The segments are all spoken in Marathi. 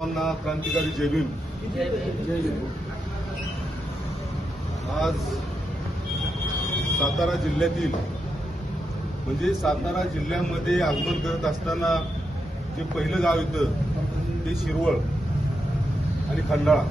सर्वांना क्रांतिकारी जय भीम. आज सातारा जिल्ह्यातील म्हणजे सातारा जिल्ह्यामध्ये आगमन करत असताना जे पहिलं गाव येतं ते शिरवळ आणि खंडाळा.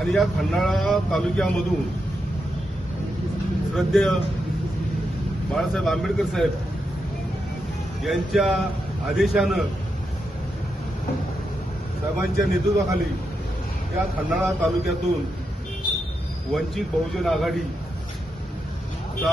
आणि या खंडाळा तालुक्यामधून श्रद्धेय बाळासाहेब आंबेडकर साहेब यांच्या आदेशानं साहेबांच्या नेतृत्वाखाली या खंडाळा तालुक्यातून वंचित बहुजन आघाडीचा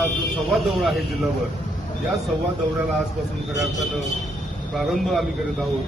जो संवाद दौरा आहे जिल्हाभर या संवाद दौऱ्याला आजपासून खऱ्या अर्थानं प्रारंभ आम्ही करीत आहोत.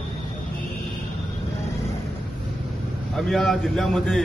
आम्ही या जिल्ह्यामध्ये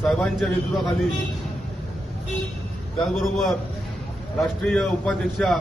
साहेबांच्या नेतृत्वाखाली त्याचबरोबर राष्ट्रीय उपाध्यक्षा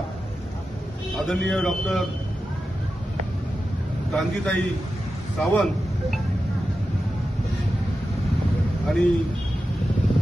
आदरणीय डॉक्टर गांधीताई सावंत. आणि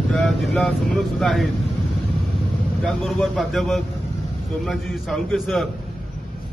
त्या जिल्हा समन्वयक सुद्धा आहेत त्याचबरोबर प्राध्यापक सोमनाथजी साळुंके सर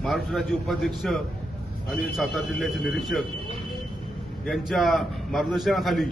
महाराष्ट्र राज्य उपाध्यक्ष आणि सातारा जिल्ह्याचे निरीक्षक यांच्या मार्गदर्शनाखाली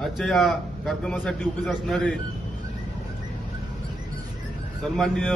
आजच्या या कार्यक्रमासाठी उपस्थित असणारे सन्माननीय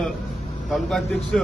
तालुकाध्यक्ष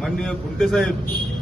माननीय खुंटे साहेब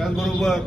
त्याचबरोबर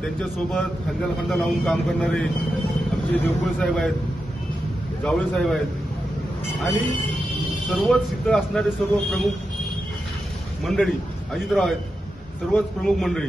त्यांच्यासोबत खांद्याला खांदा लावून काम करणारे आमचे देवकुळे साहेब आहेत जावळे साहेब आहेत. आणि सर्वच सिद्ध असणारे सर्व प्रमुख मंडळी अजितराव आहेत सर्वच प्रमुख मंडळी.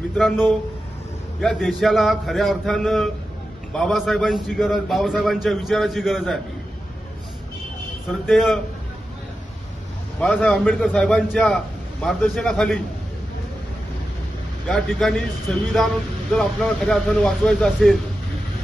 मित्रांनो या देशाला खऱ्या अर्थानं बाबासाहेबांची गरज बाबासाहेबांच्या विचाराची गरज आहे. श्रद्धेय बाळासाहेब आंबेडकर साहेबांच्या मार्गदर्शनाखाली या ठिकाणी संविधान जर आपल्याला खऱ्या अर्थानं वाचवायचं असेल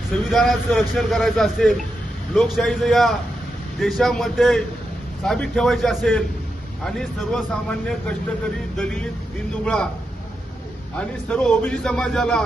संविधानाचं रक्षण करायचं असेल लोकशाहीचं या देशामध्ये साबित ठेवायचे असेल आणि सर्वसामान्य कष्टकरी दलित दिनदुबळा आणि सर्व ओबीसी समाजाला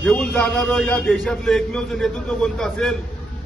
घेऊन जाणारं या देशातलं एकमेव जे नेतृत्व कोणतं असेल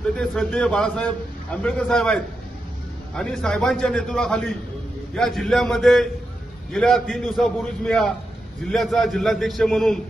तर ते श्रद्धेय बाळासाहेब आंबेडकर साहेब आहेत. आणि साहेबांच्या नेतृत्वाखाली या जिल्ह्यामध्ये गेल्या तीन दिवसापूर्वीच मी या जिल्ह्याचा जिल्हाध्यक्ष म्हणून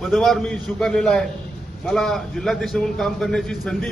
पदभार मी स्वीकारलेला आहे. मला जिल्हाध्यक्ष म्हणून काम करण्याची संधी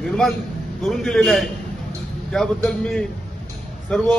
निर्माण करून दिलेली आहे. त्याबद्दल मी सर्व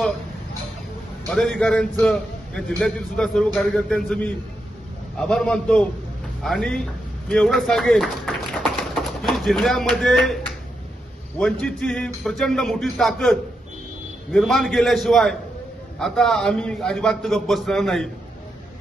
पदाधिकाऱ्यांचं या जिल्ह्यातील सुद्धा सर्व कार्यकर्त्यांचं मी आभार मानतो. आणि मी एवढं सांगेन की जिल्ह्यामध्ये वंचितची ही प्रचंड मोठी ताकद निर्माण केल्याशिवाय आता आम्ही अजिबात गप्प बसणार नाही.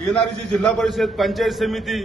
येणारी जी जिल्हा परिषद पंचायत समिती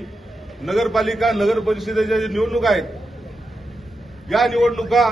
नगरपालिका नगर परिषदेच्या ज्या निवडणुका आहेत या निवडणुका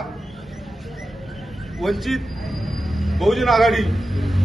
वंचित बहुजन आघाडी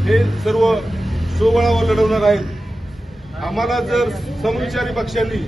हे सर्व सोबळावर लढवणार आहेत. आम्हाला जर समविचारी पक्षांनी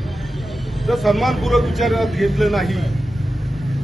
जर सन्मानपूर्वक विचारात घेतलं नाही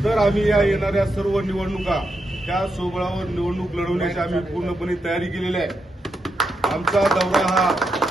तर आम्ही या येणाऱ्या सर्व निवडणुका त्या सोबळावर निवडणूक लढवण्याची आम्ही पूर्णपणे तयारी केलेली आहे. आमचा दौरा हा हा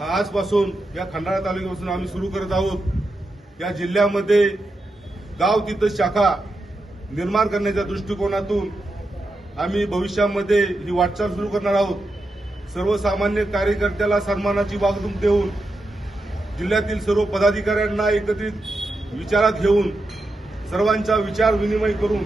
आजपासून या खंडाळा तालुक्यापासून आम्ही सुरू करत आहोत. या जिल्ह्यामध्ये गाव तिथं शाखा निर्माण करण्याच्या दृष्टिकोनातून आम्ही भविष्यामध्ये ही वाटचाल सुरू करणार आहोत. सर्वसामान्य कार्यकर्त्याला सन्मानाची वागणूक देऊन जिल्ह्यातील सर्व पदाधिकाऱ्यांना एकत्रित विचारात घेऊन सर्वांचा विचार विनिमय करून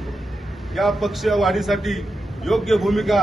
या पक्ष वाढीसाठी योग्य भूमिका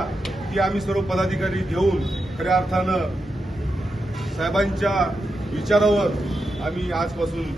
ही आम्ही सर्व पदाधिकारी घेऊन खऱ्या अर्थानं साहेबांच्या विचारावर आम्ही आजपासून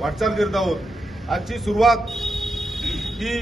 वाटचाल करत आहोत. आजची सुरुवात ही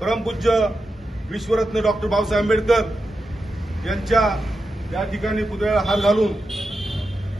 परमपूज्य विश्वरत्न डॉक्टर बाबासाहेब आंबेडकर यांच्या या ठिकाणी पुतळ्याला हार घालून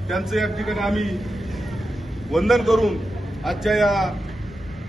त्यांचं या ठिकाणी आम्ही वंदन करून आजच्या या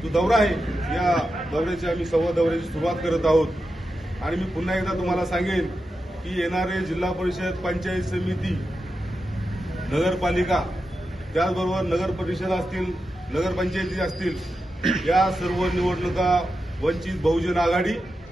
जो दौरा आहे या दौऱ्याची आम्ही सव्वा दौऱ्याची सुरुवात करत आहोत. आणि मी पुन्हा एकदा तुम्हाला सांगेन की येणारे जिल्हा परिषद पंचायत समिती नगरपालिका त्याचबरोबर नगर परिषद असतील नगरपंचायती असतील या सर्व निवडणुका वंचित बहुजन आघाडी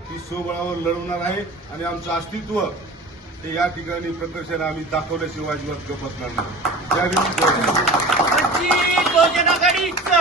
ही स्वबळावर लढवणार आहे आणि आमचं अस्तित्व हे या ठिकाणी प्रकर्षाने आम्ही दाखवल्याशिवाय अजिबात गप बसणार नाही त्यावेळी वंचित बहुजन आघाडीचा.